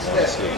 Sim.